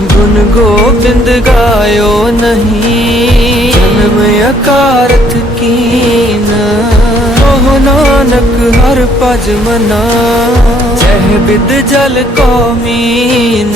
ਗੁਣ ਗੋਬਿੰਦ ਗਾਇਓ ਨਹੀਂ। ਜਨਮ ਅਕਾਰਥ ਕੀਨ। ਉਹ ਨਾਨਕ ਹਰ ਭਜ ਮਨਾ। ਜਹ ਬਿਦ ਜਲ ਕੋ ਮੀਨ।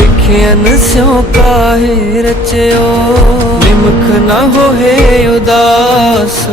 ਵਿਖਿਆਨ ਸਿਉ ਕਾਹੇ ਰਚਿਓ। ਨਿਮਖ ਨਾ ਹੋਏ ਉਦਾਸ।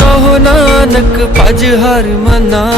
ਕਹੋ ਨਾਨਕ ਭਜ ਹਰ ਮਨਾ।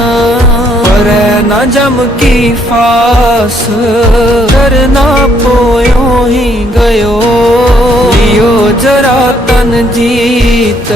ਪਰੈ ਨਾ ਜਮ ਕੀ ਫਾਸ, ਕਰਨਾ ਪੋਇਓ ਹੀ ਗਇਓ। ਲਿਓ ਜਰਾ ਤਨ ਜੀਤ,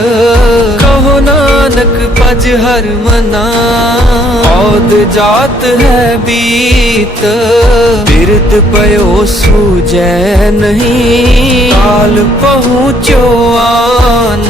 ਕਹੋ ਨਾਨਕ ਭਜ ਹਰ ਮਨਾ। ਔਦ ਜਾਤ ਹੈ ਬੀਤ ਬਿਰਦ ਪਇਓ ਸੂਜੈ ਨਹੀਂ। ਕਾਲ ਪਹੁੰਚੋ ਆਨ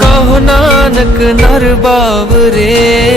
ਕਹੋ ਨਾਨਕ ਨਰ ਬਾਵਰੇ।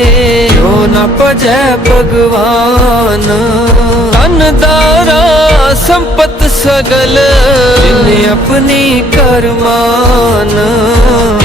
ਭਜੈ ਭਗਵਾਨ। ਤਨ ਦਾਰਾ ਸੰਪਤ ਸਗਲ ਜਿਨ ਆਪਣੀ ਕਰਮਾਨ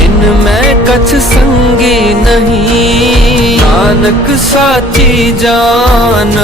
ਇਨ ਮੈਂ ਕਛ ਸੰਗੀ ਨਹੀਂ। ਨਾਨਕ ਸਾਚੀ ਜਾਨ।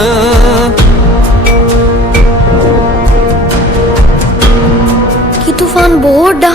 ਕੀ ਤੂਫਾਨ ਬਹੁਤ ਵੱਡਾ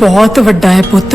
ਬਹੁਤ ਵੱਡਾ ਹੈ ਪੁੱਤ।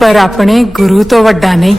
ਪਰ ਆਪਣੇ ਗੁਰੂ ਤੋਂ ਵੱਡਾ ਨਹੀਂ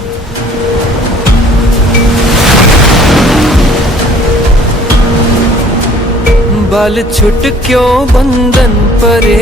बल छुट क्यों बंधन परे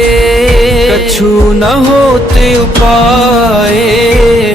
कछु न होते उपाय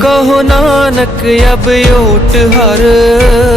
कहो नानक अब ओट हर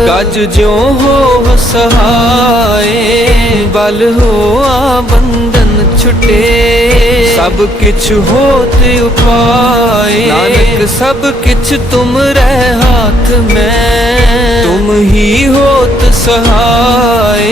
गज जो हो सहाय बल हो आ बंधन छुटे सब किछ होत उपाय नानक सब किछ तुम रह हाथ में तुम ही होत सहाय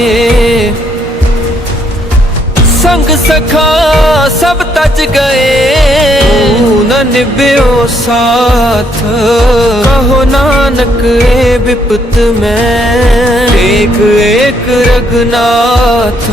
संग सखा सब तज गए न निभ्यो साथ कहो नानक ए विपत में एक एक रघुनाथ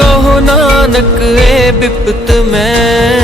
कहो नानक ए विपत में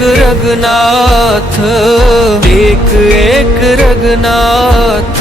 ਏਕ ਰਗਨਾਥ ਏਕ ਏਕ ਰਗਨਾਥ।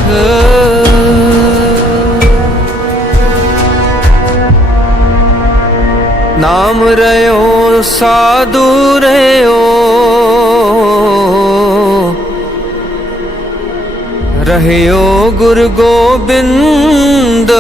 ਨਾਮ ਰਿਓ ਸਾਧੂ ਰਿਓ ਰਹਿਓ ਗੁਰ ਗੋਬਿੰਦ।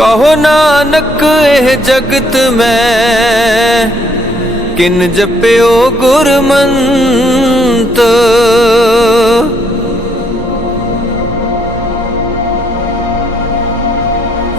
ਕਹੋ ਨਾਨਕ, ਇਹ ਜਗਤ ਮੈਂ। ਕਿਨ ਜਪਿਓ ਗੁਰਮੰਤ।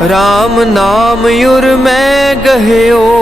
ਰਾਮ ਨਾਮ ਯੁਰ ਮੈਂ ਗਹਿਓ।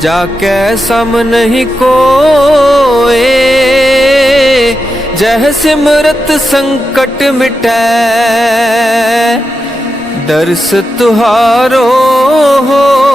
ਜਾ ਕੈ ਸਮ ਨਹੀਂ ਕੋਏ। ਜਹ ਸਿਮਰਤ ਸੰਕਟ ਮਿਟੈ ਦਰਸ ਤੁਹਾਰੋ ਹੋ